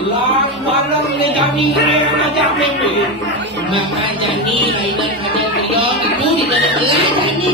Lang barang ni kami kaya ngajak ini. Makanya ni lain hanya dia ibu di dalam lain ini.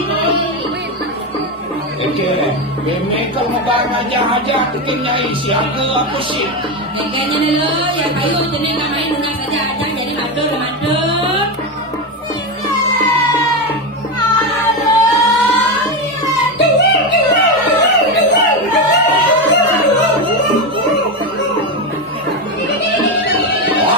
Okey, memang kalau barang ngajak-ngajak kenyai siapa apa sih? Pequeña en el hoyo, cayó, tenía la mano, una callada.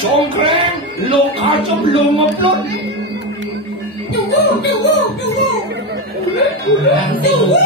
Songkran, Long Archam, Long Upload. Dugu, do, dugu.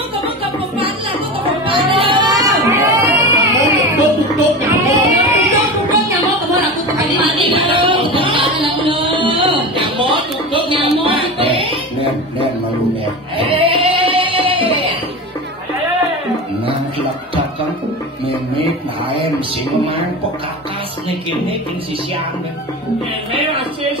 lo mampo ke atas mikir-mikir si siang Nene asis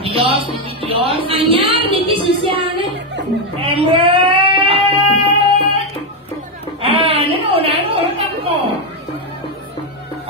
Iya si iya. Hanya mikir si siang Nene Nene udah ngurut aku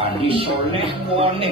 Andi soleh kone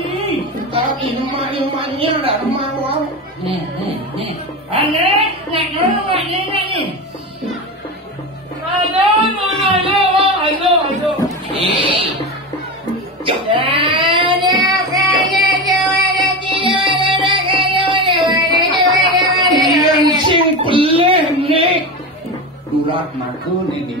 Durat maku ini.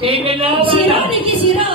Siro niki siro.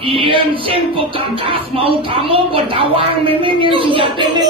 Yang sing pokakas mau kamu berdawang ini yang sudah ini.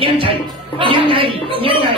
Yang cai, yang cai, yang cai.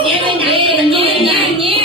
Nyen, nyen, nyen, nyen.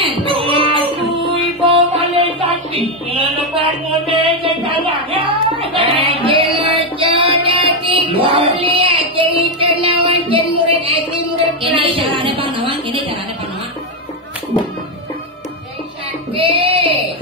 Ini carane Pak Nawang, ini carane Pak Nawang.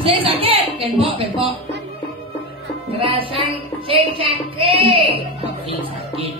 Sing sakit, kenpok, kenpok. Rasan sing sakit. Sing sakit.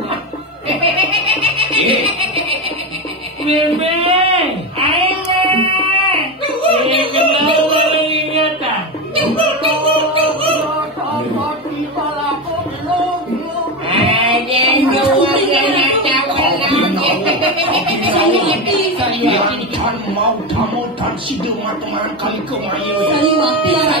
Tan mau tamu tan sidu mataman kali kemayu. Sali waktu lah.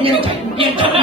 Yang cai, yang cai.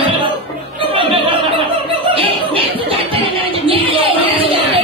Eh, eh, sudah ada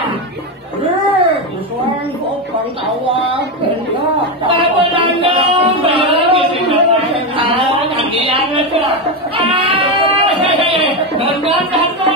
Ah, hey, hey, hey, hey, hey, hey, hey, hey, hey, hey, hey, hey, hey, hey,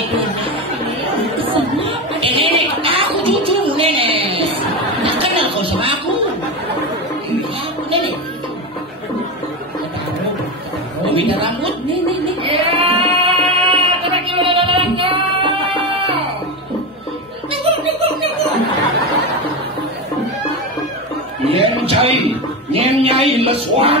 this one.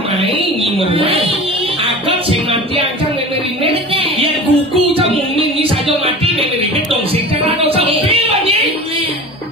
Main nyimerwan. Agak sing mati aja meme rime. Yang kuku cang ini saja mati meme rime dong sing kau sampai banyak.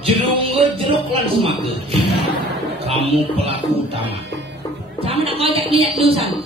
Jerunggo jeruk lan semaga. Kamu pelaku utama. Kamu nak kontak lihat lusan.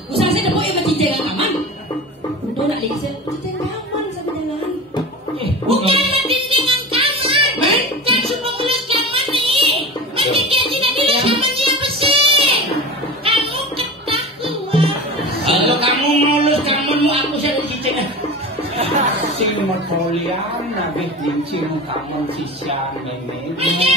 Lincing kamu sisian meme.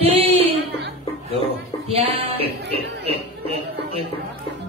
Deh. Tuh, Ya.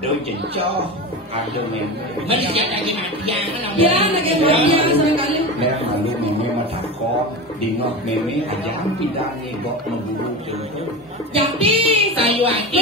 do jencah, ada meme. Mari siap lagi matian. Ya, nak yang manja sering kali. Nek malu meme matakok, dingok meme aja pidani gok memburu tentu. Jadi, Kayu aja.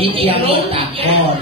Dari yang takon.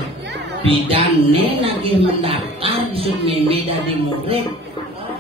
Bidane lagi mendaftar di meme dari murid.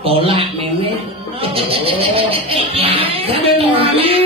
Tolak meme. Jadi ngali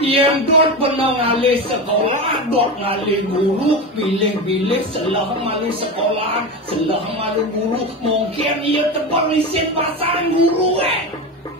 yang dot benang ngali sekolah, dot ngali guru, pilih-pilih selah ngali sekolah, selah ngali guru. Mungkin ia tebal riset pasaran guru eh.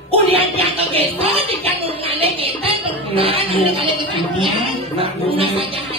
Udah yang ke geso di kantor ngale kita ada kali kita. Nak Lunas bumi,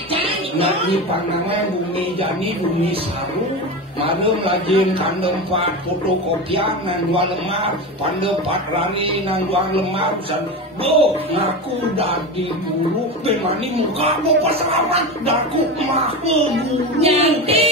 ni pandangan bumi jani bumi saru. Madem lajin kandem pat fotokopian nan dua lemar, pandem pat rani nan dua lemar. San, bo ngaku dadi guru, bemani muka bo pasaran, daku mah guru. Jadi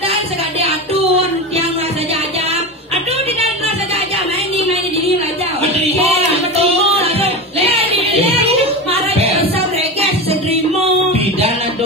dan segala diatur yang rasa jaja. Aduh di dalam rasa jaja main ini main di sini aja.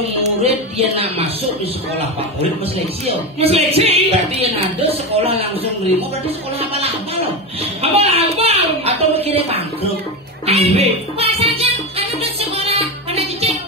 Murid dia nak masuk di sekolah favorit seleksi yo. Seleksi. Berarti yang ada sekolah langsung nerima berarti sekolah apa-apa loh. Apa apa? Atau mikirnya bangkrut. Ini. Pasarnya ada di sekolah pada cicit.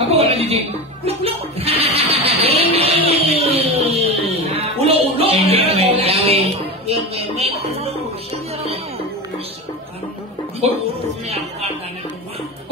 Apa kau cicing? Luk luk. Ulo-ulo. Gawe.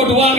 Kedua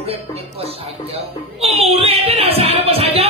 urip niku saja. Oh, urip iki rasa apa saja?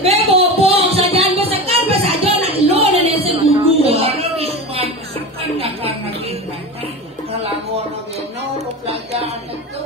Be bobo saja niku sekar be saja nak lo dan ese gugu. Iki sumai pesakan gak karena kita. Kalau mau ngeno pelajaran itu.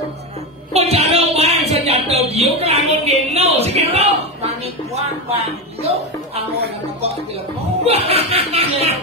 Pacaro bang senjata dia kalau ngeno sih kita. Manikuan bang itu awon kok telepon.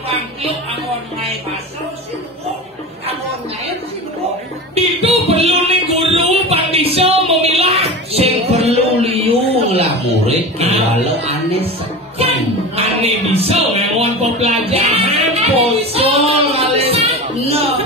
Bang itu awon main pasal. Itu perlu nih guru bang bisa memilah. Sing perlu liung lah murid kalau aneh sekan. Aneh bisa memang pembelajaran. Bocor kali bener.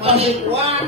Panggilan,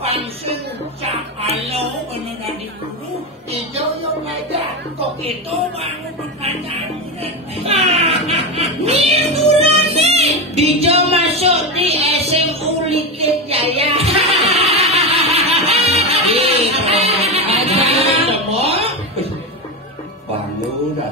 pansin, cak alo, ano tadi guru, ijo yung ngaja, kok itu baru pertanyaan. Bulan nih. Dijo masuk di SMU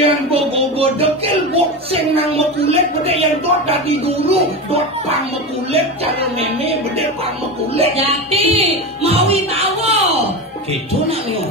Yen bogo dekil bot sing nang mekulit bede yang dot dadi guru, dot pang mekulit cara meme bede pang mekulit. Jati. Mau wibawa. Gitu nak yo.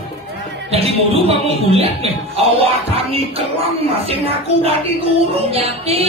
Jadi mudu kamu kulit nih. Awak tangi kelam masih ngaku dadi guru. Jati.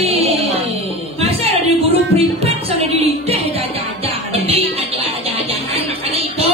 Masa ada di guru privat sana di lidah jajan-jajan. Jadi ada jangan makanya itu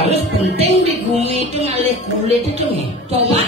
harus penting di bumi itu ngalih kulit itu nih. Coba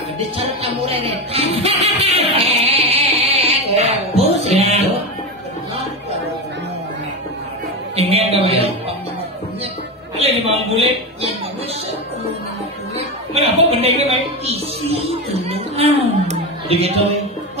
dari yang mau nembak gede cara kamu rene. Ya. Ingat dah ya. Ale di bawah kulit. yang ngimis, perlu Kenapa penting nih, Mai? isi tenung. Ah. Begitu.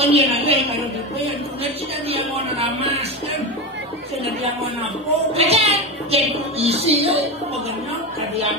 Dia nanti kalau di yang kulit sih kan dia mau naramas kan, sehingga dia mau nampung. Aja, jadi isi ya, mengenal kan dia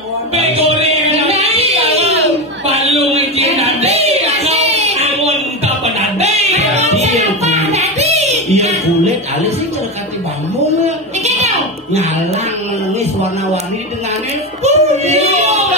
diawani dengane puyuh.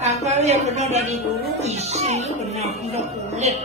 Apa ya benar dari dulu isi benar-benar kulit.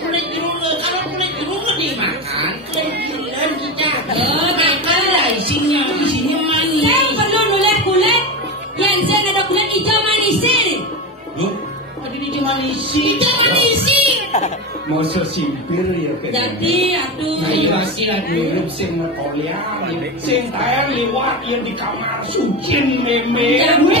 Ngekolian, sing kaya liwat yang di kamar suci meme. Jati.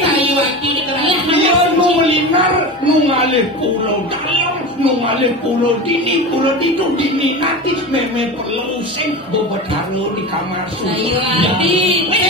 Kayu hati di kerajaan. Dia nulinar nungalih pulau dalam, nungalih pulau dini, pulau itu dini nanti meme perlu sing bobotaro di kamar suci. Ayo hati.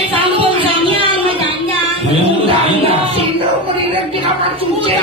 Sambung sanyang macamnya. Udah nggak sini meririk di kamar suci.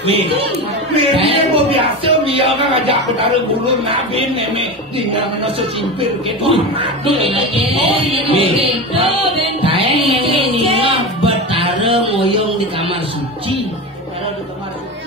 Nih, Meme mau biasa biar kan ngajak ke taruh bulu nabi meme tinggal mana sesimpir gitu. tuh lagi. Nih, Saya ini betara moyong di kamar suci.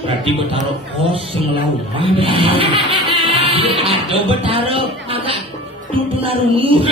Berarti betara kosong lah rumah. Ada betara agak duduk narungu.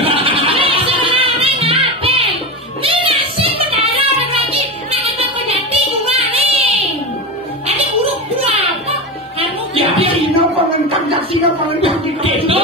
Pengentang jak sino pengentang di Gitu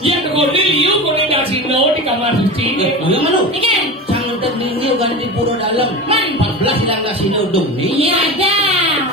Ya kemudian liu kone dari sini di kamar suci. Ayo mana? Sang udah ini kan di pura dalam. 14 hilang ke sini udah nih.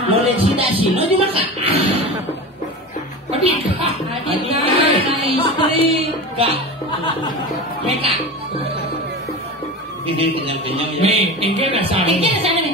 Boleh sida sino di maka. Adik, Adika, istri. Kak. Meka. Ini kenyang-kenyang ya. nih, ini dasar.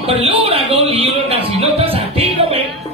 Perlu ragu liu dari sini terus hati kau be. Yang perlu wasap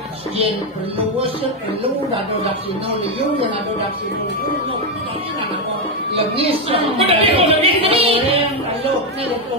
perlu dado daksino liu yang dado daksino liu. Kalau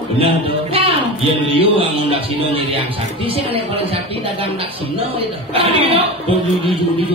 Benar tuh. Yang liu ang sakti sih kan yang paling sakti dagang itu.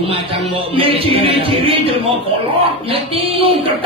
Macam mau. Ini ciri-ciri jelma kolot. Kumpar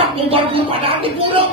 kumpar pura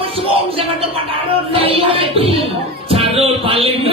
tempat. Saya paling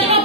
cuma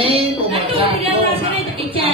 lo. Nih, Aduh, dia rasanya itu kecil.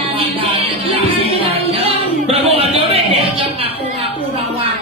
Dia bisa jalan Berapa orang dorek ya? ngaku-ngaku rawang.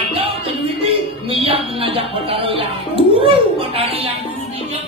Atau Miyak mengajak yang Betaro yang dulu dia.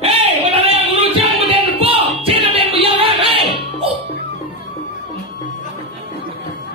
Hei, yang guru beden po. Hei.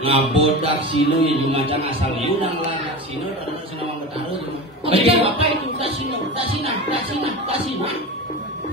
Ngabodak sino ya jumacang asal yunang lah sino dan sinawang Betaro cuma. Oke, apa itu kasino, kasina, kasina, kasina.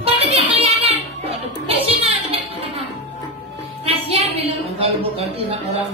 Mana dia kelihatan? Kasihan belum. Kalau bukan inak orang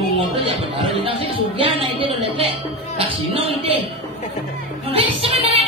mau ngobrol ya Betaro kita sih sugiana itu udah lele. Di sebenarnya itu orang itu.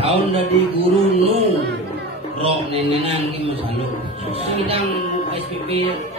Tahun dari guru nu rok nenenan ki masalu. Sidang SPP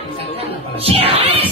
misalkan apa lagi? Yes.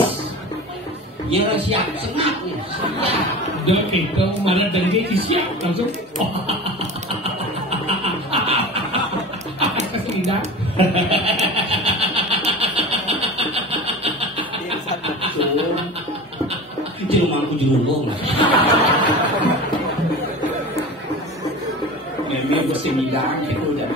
Ya siap senang nih. Siap. udah kita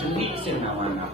Jeli sing nawana.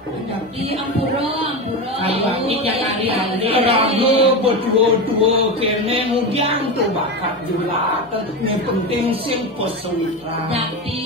Di ampura, ampura. Iki jati ali. Rodo podo-podo kene mudian to bakat julate penting sing pesmitra. Jati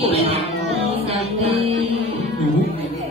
sami. Ibu ngene.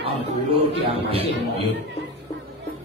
Ampura diamati moyo.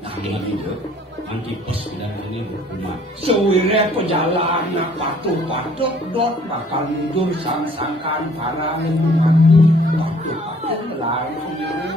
Nah ngene iki antipes dan ini berkumah. Sewire perjalanan patuh-patuh dot bakal mundur sang-sangkan para mati patuh-patuh melari sendiri.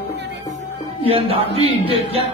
Yang tadi dia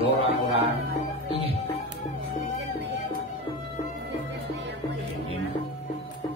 orang-orang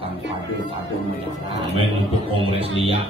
kan padu-padu melihara. Amin untuk kongres liak.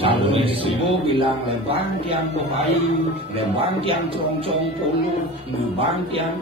Kalau disibu bilang lembang tiang bebayu, lembang tiang cong-cong pulu, lembang tiang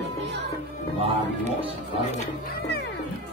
bangok sekali.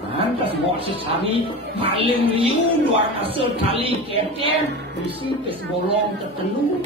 Lantas mau sesami paling liu luar asal tali keteng, bisi pes bolong tertelu.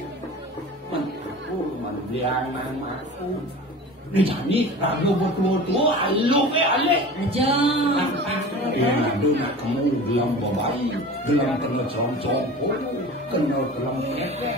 Man aku, man biang man aku. Ni jani ragu betul-betul alu ke ale. Aja. Ina duna kamu gelam babai, gelam kena cong-cong pulu, gelam kete.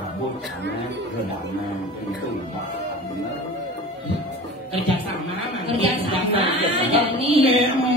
Abut sana redangan itu benar. Kerjasama, Kerja sama.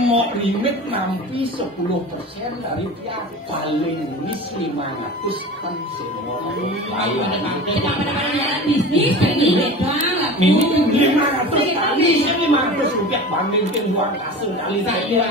Mau limit nampi 10 persen dari pihak paling mis 500 kan semua. Ayo. Kita pada-pada jalan bisnis, ini. Ini 500 kali, saya 500 rupiah banding ke uang kasur kali saya.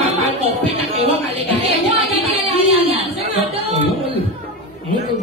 Kapal kopi tak ewa kali. Ewa,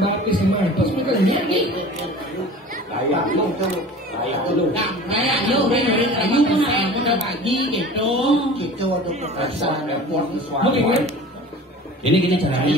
Ini bapi sama terus mereka lihat nih. Kayak lu tuh, kayak lu. Kayak benerin kayu pun aku udah pagi gitu. Gitu waktu kekasar repot suara. Mungkin Ini gini caranya.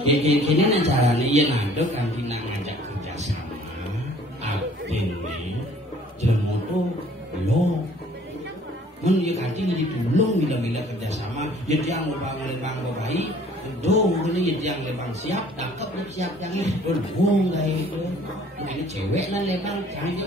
Gini gini nih caranya. Iya ngaduk kan tina ngajak kerjasama. Atin nih. Jelmo tuh lo. Mun ya kanti ditulung bila-bila kerjasama. Ya dia mau panggilin bang. Dong ini yang lebang siap dakep siap yang ini berbung dari itu ini cewek lah lebang jangan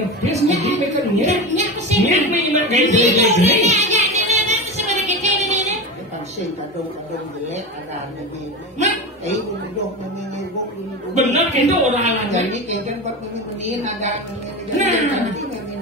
na pres, may di may kanya. Nya kusin. Nya may mga gay gay gay gay. Nya nya nya nya sa mga kecil ini. Pansin kadong-kadong jelek ada nabi. Ma, Eh duduk mengingibuk ini. Benar itu orang alam. Jadi kayak buat mengingin ada Yang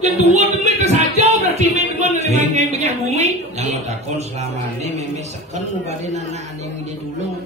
dua demi itu saja berarti main mana dengan yang dengan bumi. yang takon selama ini meme seker nu bade anak yang dia dulu.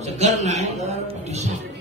Seger. Naik sakti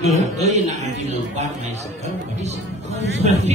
Eh, nak anti lupa naik seger bade Berarti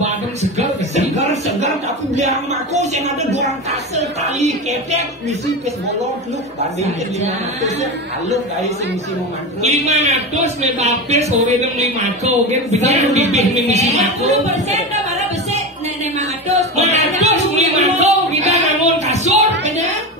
badan segar ke sih. Segar-segar tapi bilang mako yang ada dorang kasar tali ketek misi pes bolong lu banding ke lima ratusnya alur dari si misi mau mantu. Lima ratus may bapes sore ng lima ko. Kan bigyan bibig ng misi mako. 10% dah malah besar nenek mangados. Mga ratus lima ko kita nangon kasur. Kena?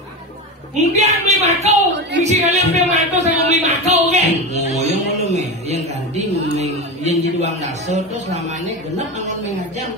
Enggak lima ko. Misi kalian lima ratus sama lima ko kan. ngoyong lu me yang ganti meng yang jadi uang dasar tuh selama ini benar angon mengajar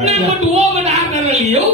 Nang kedua benar dan liu.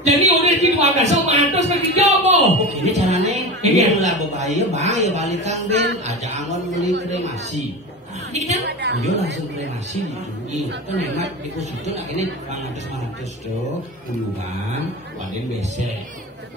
Jadi udah di uang dasar mantus lagi jobo. ini caranya ini lah bapaknya bah ya balikan ben ada angon beli kremasi Dikit dia langsung kremasi ditunggu kan enak. Di pos itu akhirnya pangatus pangatus tuh puluhan waden besek.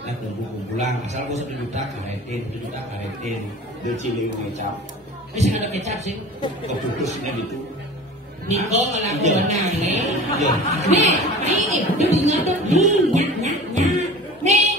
Nah kumpul kumpulan asal gue satu juta karetin. Satu juta karetin. Dia cilik ngecap bisa ada kecap sih. Keputusnya gitu. Niko ngelakuin nih Iya. Nih, ini udah dengar tuh. Nyak nyak nyak. Nih,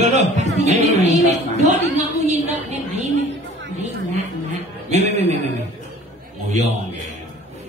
pas. eh lo lo Pastinya nih main nih. Dua di ngakuin dok nih main nih. Main nyak nyak. me me me me me me ngoyong ya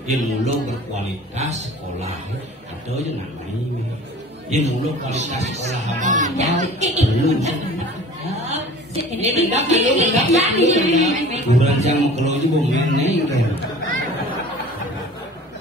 yang mulu berkualitas sekolah atau yang namanya yang mulu kualitas sekolah apa belum Ini ini ini main main. Kurang mau keluar juga main nih kan.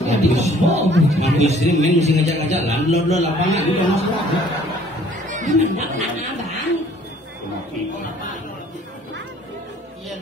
Ya di semua, ngaku istri main mesti ngajak-ngajak lan lo lapangan. Ini bendak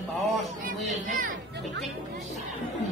tos kuwi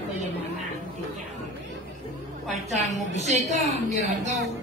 kaya mana pacang ngobiseka miranto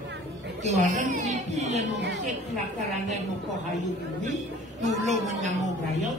kewaran iki yang ngobisek nakarannya nuko hayu ini nulu menyamu brayo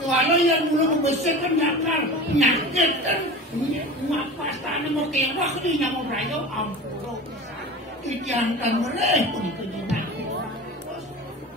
kewaran yang nulu ngobisek kan nyakar nyakit kan ngapas tanah mau kewak di nyamu brayo ampuro iki antar mulai pun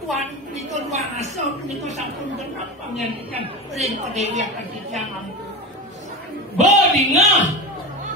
Tuan, nito dua asal, nito sampun genap pangyanikan, rin padeya kan titiang ampuro. bodi ngah.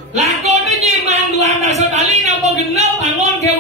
Lako ni nyiman dua dasar tali napa genep bangun ke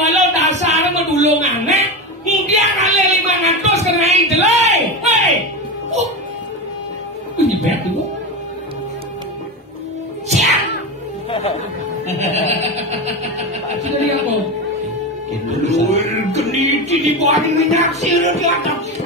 geniti di bawah minyak sirih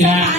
Yeah.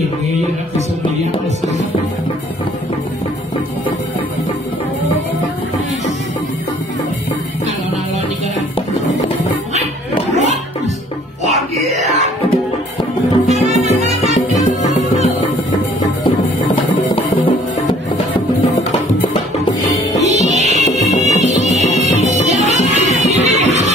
Ini aku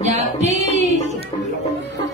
Jati.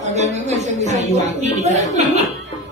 Ada nama sing bisa diwati di kelas.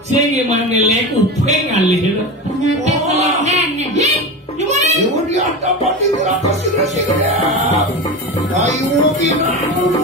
Sing ge mane le kupeng alih. Nate kelengan. Yuwi. Yuwi di atap pati ora pasir sing ya. Ayo ki nang ngono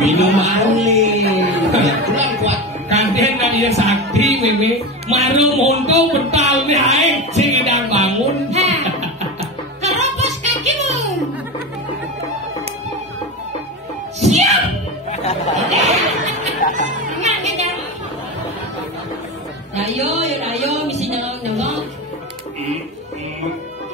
minum maling ya kurang kuat. Kanten kan iya sakti memang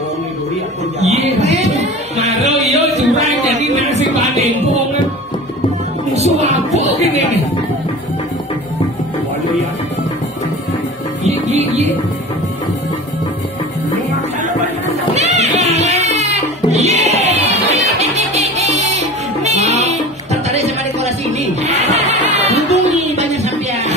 Iya, karo iya curang jadi nasi padeng pokoknya. Suwapok ini.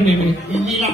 meme. Inilah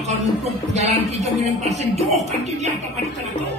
jalan tiga dengan pasang doakan di atas pada kalau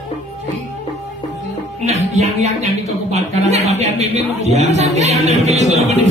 Nah, yang yang nyanyi ke kebat karena kebatian nah. meme dia iya. sampai yang nyanyi itu apa nih?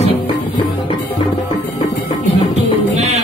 Itu. Nah,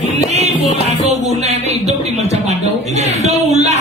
ini bola guna hidup di macam padau. Iya. Daulah